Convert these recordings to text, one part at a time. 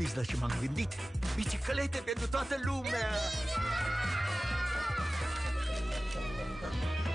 Știți la ce m-am gândit? Biciclete pentru toată lumea!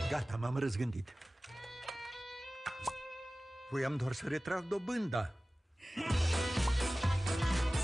Gata, m-am răzgândit Voiam doar să retrag dobânda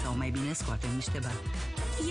Sau mai bine scoatem niște bani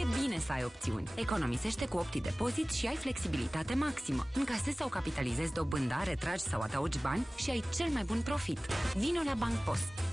E bine să ai opțiuni. Economisește cu Opti Depozit și ai flexibilitate maximă. Încasezi sau capitalizezi dobânda, retragi sau adaugi bani și ai cel mai bun profit. Vino la Bank Post.